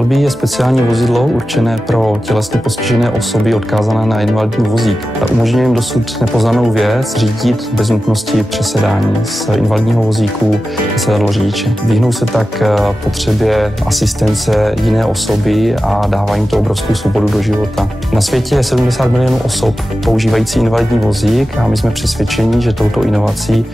LB je speciální vozidlo určené pro tělesně postižené osoby odkázané na invalidní vozík. Ta umožňuje jim dosud nepoznanou věc řídit bez nutnosti přesedání z invalidního vozíku na sedadlo řidiče. Vyhnou se tak eh, potřebě asistence jiné osoby a dává jim to obrovskou svobodu do života. Na světě je 70 milionů osob používající invalidní vozík a my jsme přesvědčeni, že touto inovací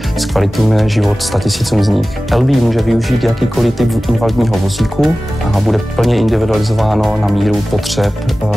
zkvalitníme život 100 tisícům z nich. LB může využít jakýkoliv typ invalidního vozíku a bude plně individualizováno na míru potřeb uh,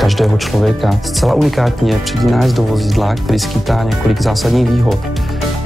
každého člověka. Zcela unikátní je přední nájezd do vozidla, který skýtá několik zásadních výhod.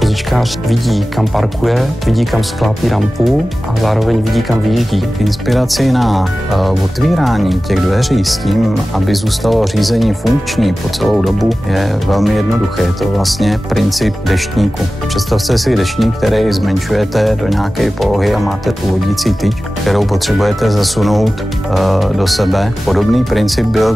Vozíčkář vidí, kam parkuje, vidí, kam sklápí rampu a zároveň vidí, kam vyjíždí. Inspiraci na uh, otvírání těch dveří s tím, aby zůstalo řízení funkční po celou dobu, je velmi jednoduché. Je to vlastně princip deštníku. Představte si deštník, který zmenšujete do nějaké polohy a máte tu vodící tyč, kterou potřebujete zasunout uh, do sebe. Podobný princip byl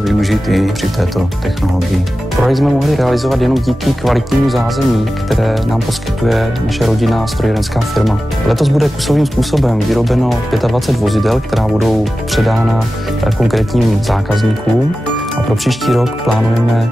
využit i při této technologii. Projekt jsme mohli realizovat jenom díky kvalitnímu zázemí, které nám poskytuje naše rodinná strojírenská firma. Letos bude kusovým způsobem vyrobeno 25 vozidel, která budou předána eh, konkrétním zákazníkům a pro příští rok plánujeme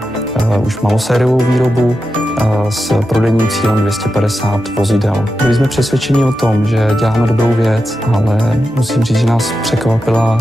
uh, už malosériovou výrobu uh, s prodejním cílem 250 vozidel. Byli jsme přesvědčeni o tom, že děláme dobrou věc, ale musím říct, že nás překvapila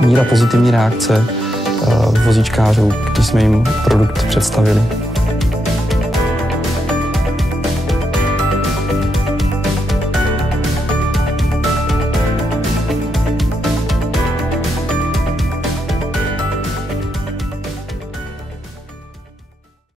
míra pozitivní reakce vozíčkářů, když jsme jim produkt představili.